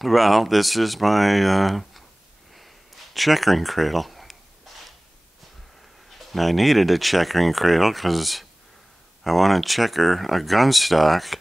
Well, this is my uh, checkering cradle. Now, I needed a checkering cradle because I want to checker a gun stock,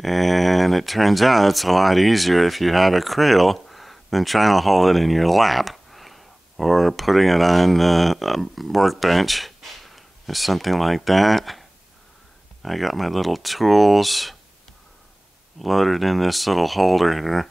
and it turns out it's a lot easier if you have a cradle than trying to hold it in your lap or putting it on a workbench or something like that. I got my little tools loaded in this little holder here.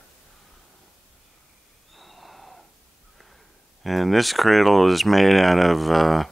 And this cradle is made out of uh,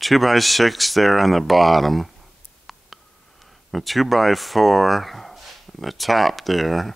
two by six there on the bottom, the two by four, the top there,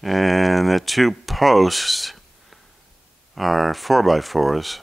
and the two posts are four by fours.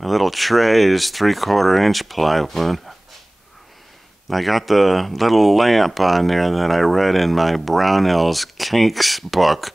My little tray is three quarter inch plywood. I got the little lamp on there that I read in my Brownell's Kinks book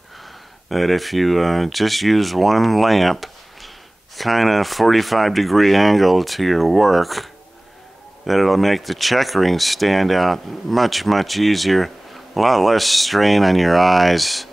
that if you uh, just use one lamp, kind of 45 degree angle to your work, that it'll make the checkering stand out much, much easier, a lot less strain on your eyes.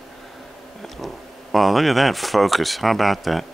Well, look at that focus. How about that?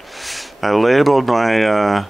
I labeled my uh,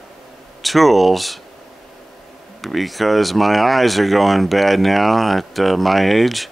tools because my eyes are going bad now at uh, my age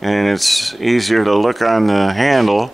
and it's easier to look on the handle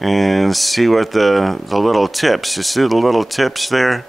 and see what the the little tips you see the little tips there?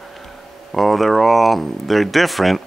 Well they're all they're different.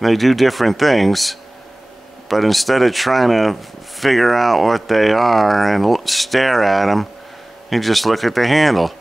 They do different things but instead of trying to figure out what they are and stare at them you just look at the handle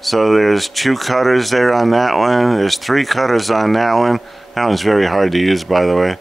so there's two cutters there on that one there's three cutters on that one that one's very hard to use, by the way.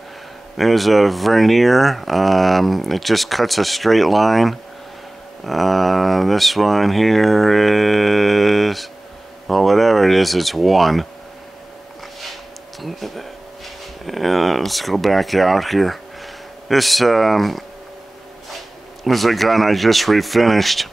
There's a vernier. Um, it just cuts a straight line. Uh, this one here is, well, whatever it is, it's one. Yeah, let's go back out here. This um, is a gun I just refinished.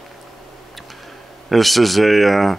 This is a uh,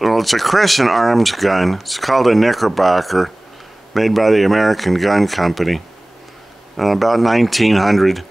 well, it's a Crescent Arms gun. It's called a Knickerbocker, made by the American Gun Company. Uh, about 1900.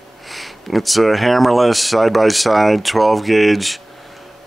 It's a hammerless, side-by-side, 12-gauge,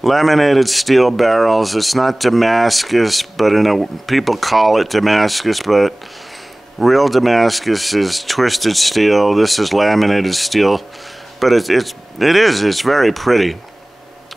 laminated steel barrels. It's not Damascus, but in a, people call it Damascus, but real Damascus is twisted steel. This is laminated steel, but it, it's it is it's very pretty.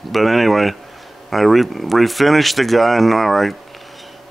But anyway. I re refinished the gun, or I,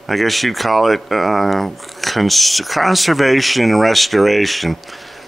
I guess you'd call it uh, cons conservation and restoration.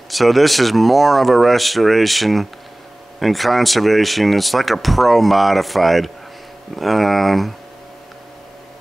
So this is more of a restoration and conservation. It's like a pro modified. Um,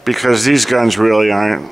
because these guns really aren't,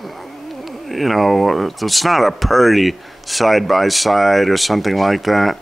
you know, it's not a Purdey side by side or something like that.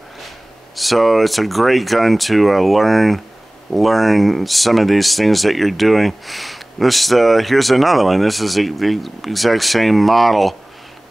So it's a great gun to uh, learn learn some of these things that you're doing. This uh, here's another one. This is the, the exact same model,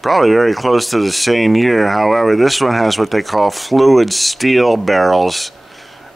probably very close to the same year. However, this one has what they call fluid steel barrels.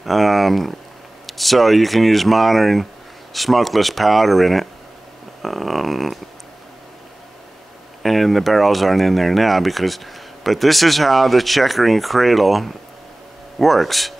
Um, so you can use modern smokeless powder in it. Um, and the barrels aren't in there now because, but this is how the checkering cradle works.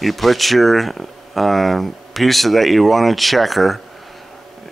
You put your uh, piece that you want to checker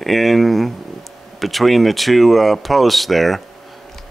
in between the two uh, posts there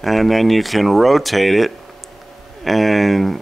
and then you can rotate it and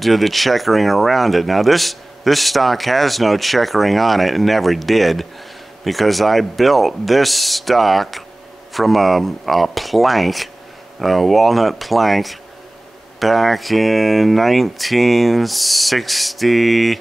do the checkering around it. Now this this stock has no checkering on it and never did because I built this stock from a, a plank, a walnut plank back in 1960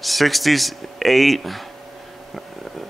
68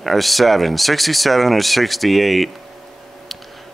or 7, 67 or 68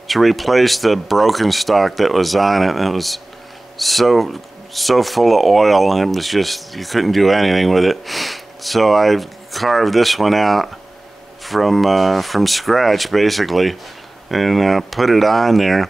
to replace the broken stock that was on it. And it was so so full of oil and it was just you couldn't do anything with it. So I carved this one out from uh, from scratch basically and uh, put it on there.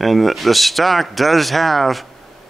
And the, the stock does have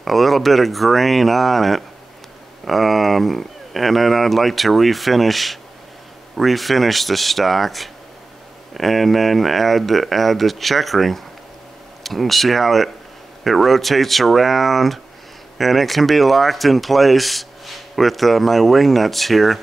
a little bit of grain on it. Um, and then I'd like to refinish refinish the stock and then add the, add the checkering and see how it it rotates around and it can be locked in place with uh, my wing nuts here.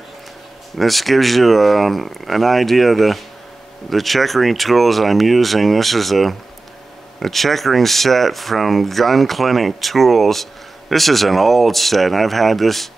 This gives you um, an idea of the, the checkering tools I'm using. This is a, a checkering set from Gun Clinic Tools. This is an old set. I've had this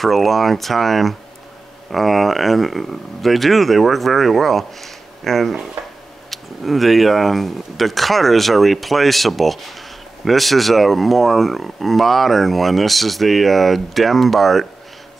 for a long time. Uh, and they do, they work very well. And the, um, the cutters are replaceable. This is a more modern one. This is the uh, Dem-Bart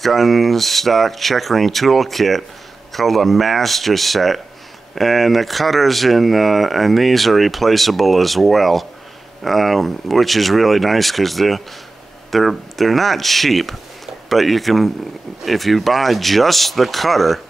gun stock checkering toolkit called a master set. And the cutters in, uh, and these are replaceable as well, um, which is really nice because they're, they're, they're not cheap, but you can, if you buy just the cutter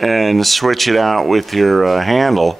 and switch it out with your uh, handle,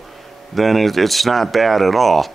then it, it's not bad at all.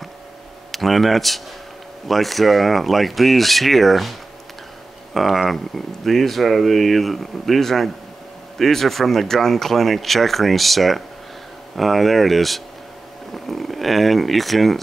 And that's like uh, like these here. Uh, these are the these are these are from the Gun Clinic checkering set. Uh, there it is, and you can.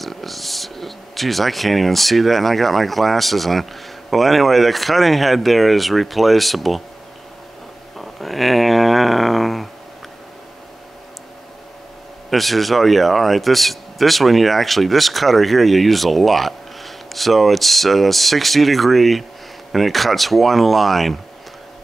Geez, I can't even see that, and I got my glasses on. Well, anyway, the cutting head there is replaceable, and this is, oh yeah, all right. This this one you actually, this cutter here you use a lot. So it's uh, 60 degree and it cuts one line.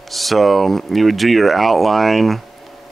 So you would do your outline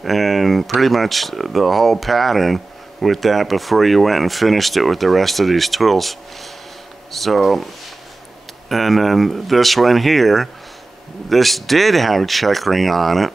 and pretty much the whole pattern with that before you went and finished it with the rest of these tools. So, and then this one here, this did have checkering on it.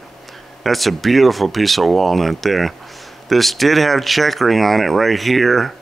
That's a beautiful piece of walnut there. This did have checkering on it right here.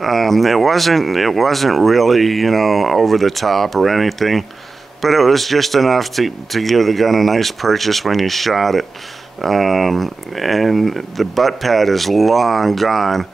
Um, it wasn't it wasn't really you know over the top or anything, but it was just enough to to give the gun a nice purchase when you shot it. Um, and the butt pad is long gone.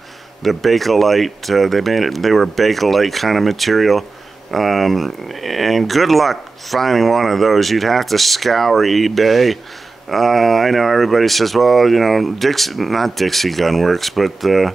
The Bakelite uh, they made it they were Bakelite kind of material. Um, and good luck finding one of those. You'd have to scour eBay uh, I know everybody says, well, you know, Dixie, not Dixie Gun Works, but uh,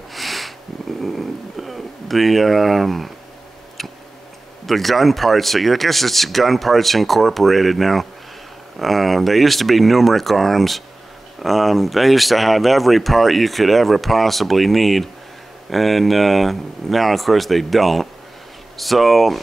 the um, the gun parts. I guess it's Gun Parts Incorporated now. Uh, they used to be Numrich Arms. Um, they used to have every part you could ever possibly need, and uh, now, of course, they don't. So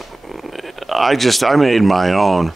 I just I made my own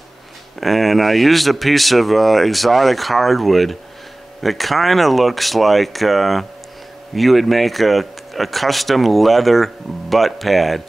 and I used a piece of uh, exotic hardwood that kind of looks like uh, you would make a, a custom leather butt pad.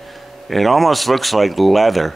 It almost looks like leather.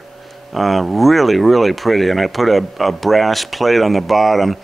Uh, really, really pretty. And I put a, a, brass plate on the bottom.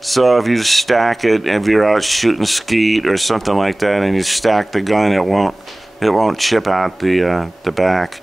So if you stack it, if you're out shooting skeet or something like that, and you stack the gun, it won't it won't chip out the uh, the back.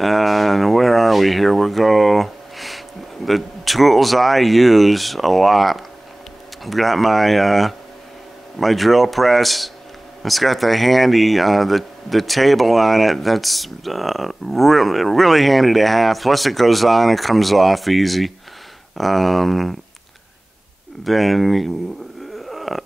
And where are we here? We'll go the tools I use a lot. I've got my uh, my drill press. It's got the handy uh, the the table on it. That's uh, really really handy to have. Plus, it goes on and comes off easy. Um, then uh,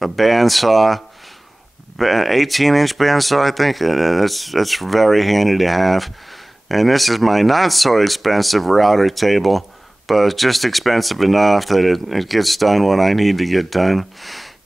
a bandsaw, 18 inch bandsaw, I think. That's that's very handy to have. And this is my not so expensive router table, but it's just expensive enough that it, it gets done when I need to get done.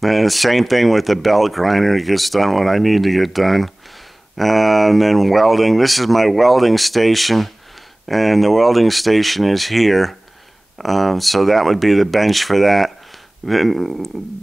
And same thing with the belt grinder, it gets done when I need to get done. and then welding, this is my welding station, and the welding station is here. Um, so that would be the bench for that. Then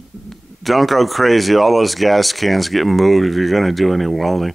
don't go crazy, all those gas cans get moved if you're going to do any welding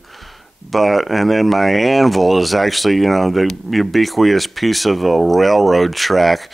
but and then my anvil is actually you know the ubiquitous piece of a railroad track.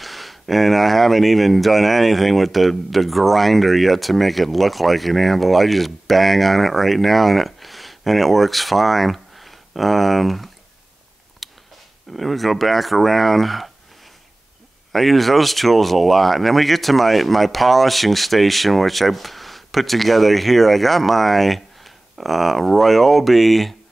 And I haven't even done anything with the the grinder yet to make it look like an anvil. I just bang on it right now and it and it works fine. Um, then we go back around. I use those tools a lot. And then we get to my my polishing station which I put together here. I got my uh, Ryobi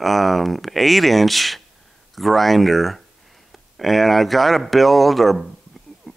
um, eight inch grinder and I've got to build or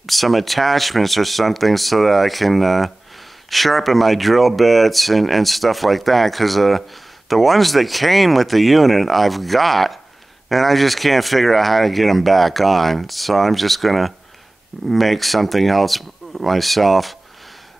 some attachments or something so that I can uh, sharpen my drill bits and, and stuff like that because uh, the ones that came with the unit I've got and I just can't figure out how to get them back on. So I'm just going to make something else myself.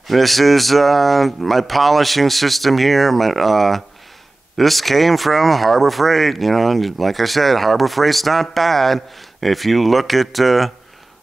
This is uh, my polishing system here. My uh, this came from Harbor Freight. You know, like I said, Harbor Freight's not bad if you look at uh,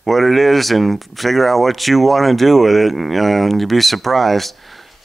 what it is and figure out what you want to do with it. Know, you'd be surprised.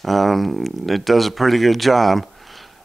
Um, it does a pretty good job.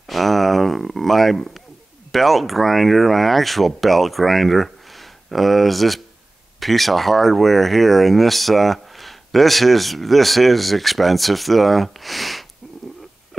Uh, my belt grinder, my actual belt grinder, uh, is this piece of hardware here, and this uh, this is this is expensive. Uh,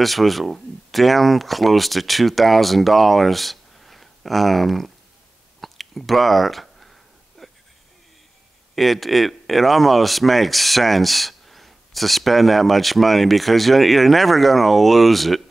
this was damn close to two thousand um, dollars, but it it it almost makes sense to spend that much money because you're, you're never going to lose it.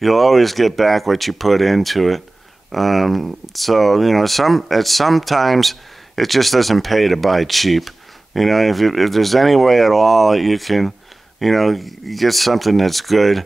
You'll always get back what you put into it. Um, so you know, some at sometimes it just doesn't pay to buy cheap. You know, if, if there's any way at all that you can, you know, get something that's good,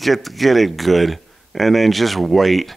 get get it good, and then just wait.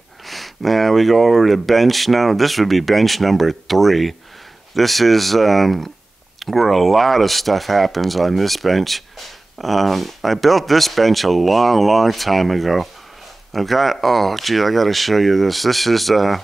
Now we go over to bench now. This would be bench number three. This is um, where a lot of stuff happens on this bench. Um, I built this bench a long, long time ago. I've got, oh, gee, I got to show you this. This is uh,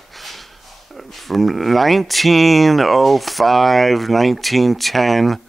from 1905, 1910.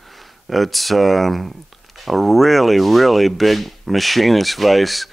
It's um, a really, really big machinist vice.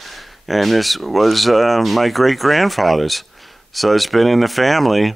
And this was uh, my great grandfather's. So it's been in the family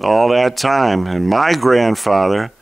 all that time. And my grandfather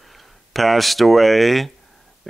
passed away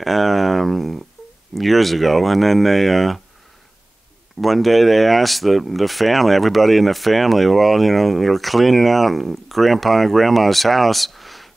um, years ago. And then they. Uh, one day they asked the, the family, everybody in the family, well, you know, they were cleaning out grandpa and grandma's house,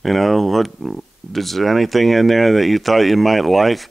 you know, what, is there anything in there that you thought you might like?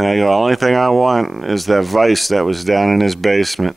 And I go, the only thing I want is that vice that was down in his basement.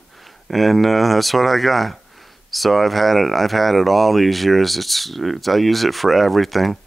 And uh, that's what I got. So I've had it, I've had it all these years. It's, it's I use it for everything.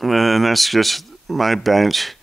And that's just my bench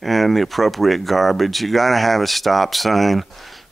and the appropriate garbage. You got to have a stop sign.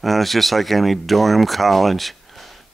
Uh, it's just like any dorm college.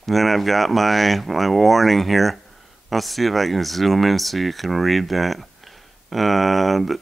And then I've got my, my warning here. I'll see if I can zoom in so you can read that. Uh,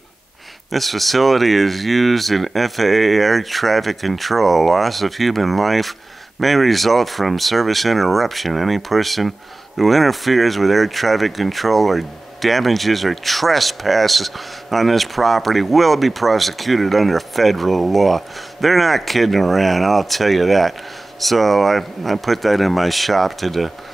this facility is used in FAA air traffic control. Loss of human life may result from service interruption. Any person who interferes with air traffic control or damages or trespasses on this property will be prosecuted under federal law. They're not kidding around, I'll tell you that. So I, I put that in my shop to de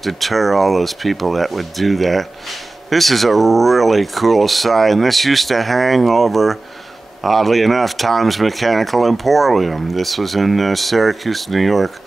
deter all those people that would do that. This is a really cool sign. This used to hang over, oddly enough, Tom's Mechanical Emporium. This was in uh, Syracuse, New York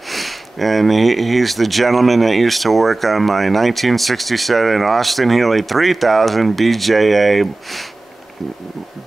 and he, he's the gentleman that used to work on my 1967 Austin Healey 3000 BJA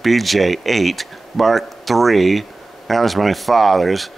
BJ8 Mark III. That was my father's.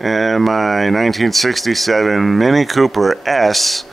And my 1967 Mini Cooper S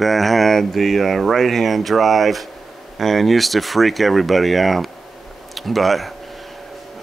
that had the uh, right-hand drive and used to freak everybody out. But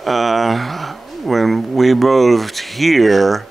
uh, when we moved here,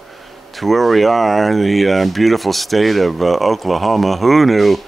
to where we are, the uh, beautiful state of uh, Oklahoma. Who knew?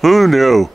Who knew?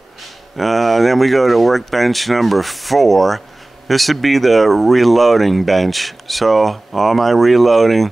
Uh, then we go to workbench number four. This would be the reloading bench. So all my reloading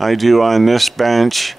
I do on this bench.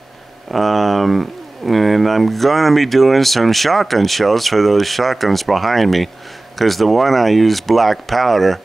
Um, and I'm going to be doing some shotgun shells for those shotguns behind me because the one I use black powder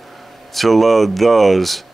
to load those.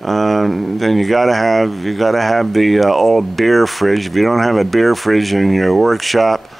Um, then you gotta have you gotta have the uh, old beer fridge. If you don't have a beer fridge in your workshop,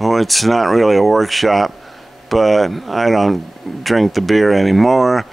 well, it's not really a workshop. But I don't drink the beer anymore,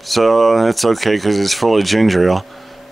so that's okay because it's full of ginger ale.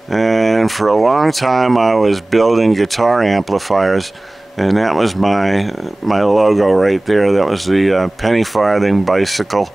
And for a long time, I was building guitar amplifiers, and that was my my logo right there. That was the uh, penny farthing bicycle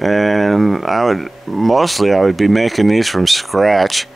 and I would mostly I would be making these from scratch.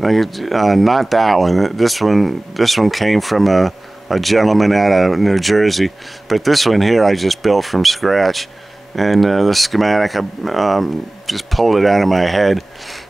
Uh, not that one. This one this one came from a, a gentleman out of New Jersey, but this one here I just built from scratch. And uh, the schematic, I um, just pulled it out of my head.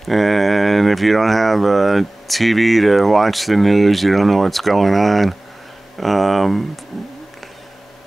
And if you don't have a TV to watch the news, you don't know what's going on. Um,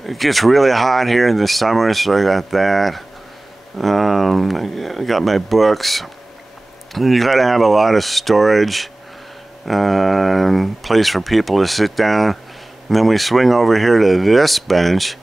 it gets really hot here in the summer, so I got that. Um, I got my books. You got to have a lot of storage, uh, place for people to sit down. And then we swing over here to this bench.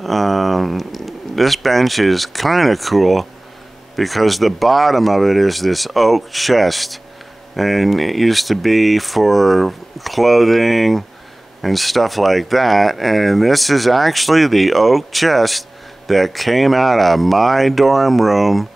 Um, this bench is kind of cool because the bottom of it is this oak chest and it used to be for clothing and stuff like that and this is actually the oak chest that came out of my dorm room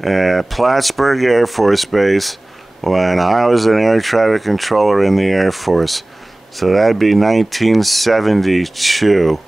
at Plattsburgh Air Force Base when I was an air traffic controller in the Air Force so that'd be 1972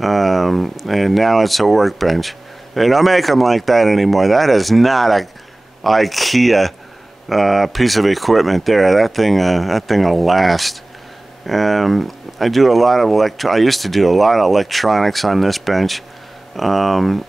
um, and now it's a workbench they don't make them like that anymore. That is not a IKEA uh, piece of equipment there. That thing, uh, that thing will last. Um, I do a lot of electro. I used to do a lot of electronics on this bench, um,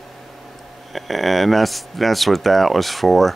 and that's that's what that was for.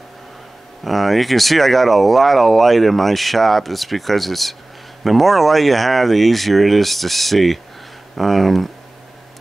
Uh, you can see I got a lot of light in my shop. It's because it's the more light you have, the easier it is to see. Um,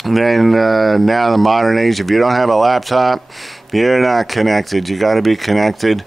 then uh, now the modern age, if you don't have a laptop, you're not connected. You got to be connected.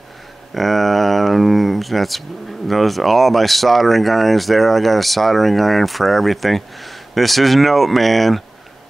Um, that's those all my soldering irons there. I got a soldering iron for everything. This is Noteman.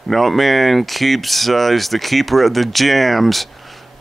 Noteman keeps uh, is the keeper of the jams,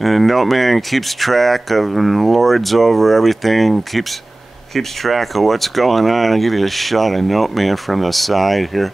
and Note Man keeps track of and lords over everything. keeps keeps track of what's going on. I'll give you a shot of Note Man from the side here.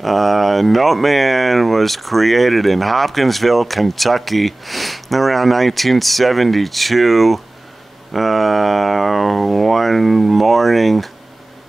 Uh, Noteman was created in Hopkinsville, Kentucky around 1972. Uh, one morning,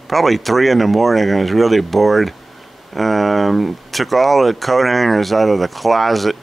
probably 3 in the morning, I was really bored. Um, took all the coat hangers out of the closet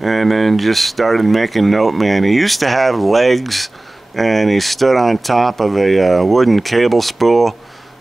and then just started making Note Man. He used to have legs and he stood on top of a uh, wooden cable spool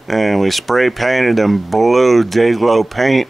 and we spray painted them blue Day-Glo paint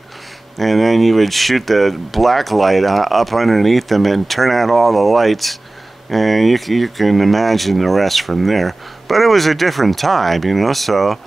and then you would shoot the black light up underneath them and turn out all the lights and you, you can imagine the rest from there. But it was a different time you know so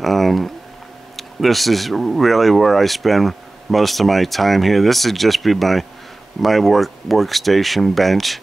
um, this is really where I spend most of my time here. This would just be my my work workstation bench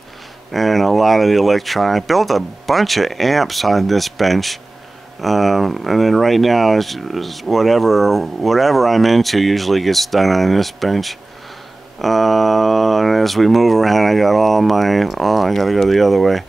and a lot of the electronic. I built a bunch of amps on this bench um, and then right now, it's, it's whatever whatever I'm into usually gets done on this bench. Uh, and as we move around, I got all my oh, I got to go the other way.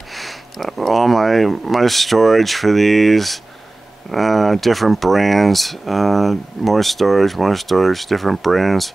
All my my storage for these uh, different brands, uh, more storage, more storage, different brands,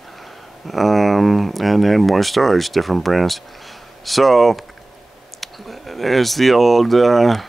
um, and then more storage, different brands. So there's the old. Uh,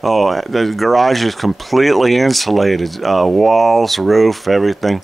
Oh, the garage is completely insulated. Uh, walls, roof, everything.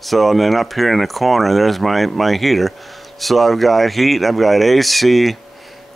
So, and then up here in the corner, there's my, my heater. So I've got heat, I've got AC,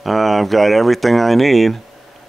uh, I've got everything I need.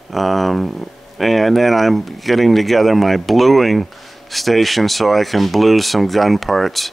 Um, and then I'm getting together my bluing station so I can blue some gun parts.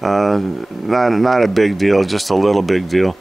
Uh, not, not a big deal, just a little big deal.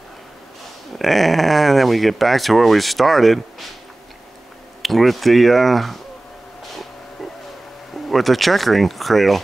And then we get back to where we started with the uh, with the checkering cradle.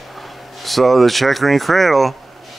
So the checkering cradle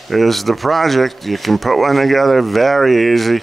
is the project. You can put one together very easy.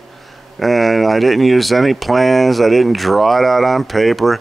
And I didn't use any plans. I didn't draw it out on paper.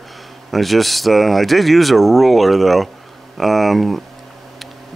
I just uh, I did use a ruler though, um,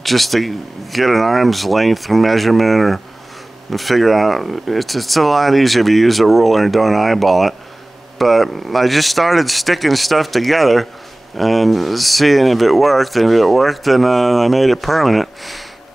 just to get an arm's length measurement or figure out. It's it's a lot easier if you use a ruler and don't eyeball it. But I just started sticking stuff together and seeing if it worked. And if it worked, then uh, I made it permanent.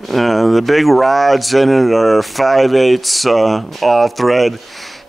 Uh, the big rods in it are 5 8 uh, all thread.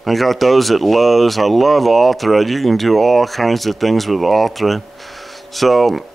I got those at Lowe's. I love all thread. You can do all kinds of things with all thread. So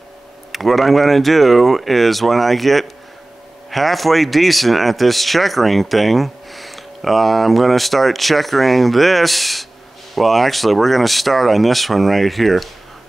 what I'm going to do is when I get halfway decent at this checkering thing, uh, I'm going to start checkering this well, actually, we're going to start on this one right here.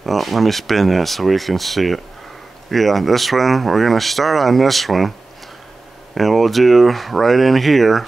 Let me spin that so we can see it. Yeah, this one, we're going to start on this one. And we'll do right in here,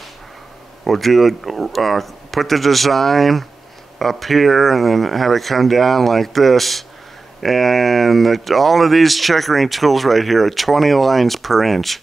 we'll do, uh, put the design up here and then have it come down like this. And the, all of these checkering tools right here are 20 lines per inch,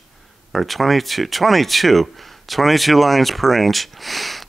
or 22, 22, 22 lines per inch.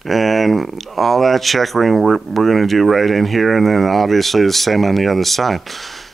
And all that checkering we're, we're going to do right in here, and then obviously the same on the other side.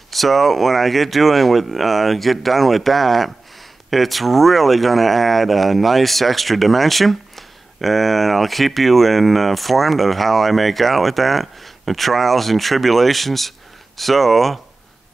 So when I get doing with uh, get done with that, it's really going to add a nice extra dimension, and I'll keep you informed of how I make out with that, the trials and tribulations. So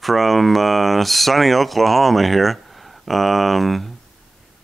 from uh, sunny Oklahoma here, um,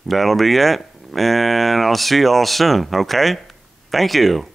that'll be it, and I'll see you all soon. Okay. Thank you.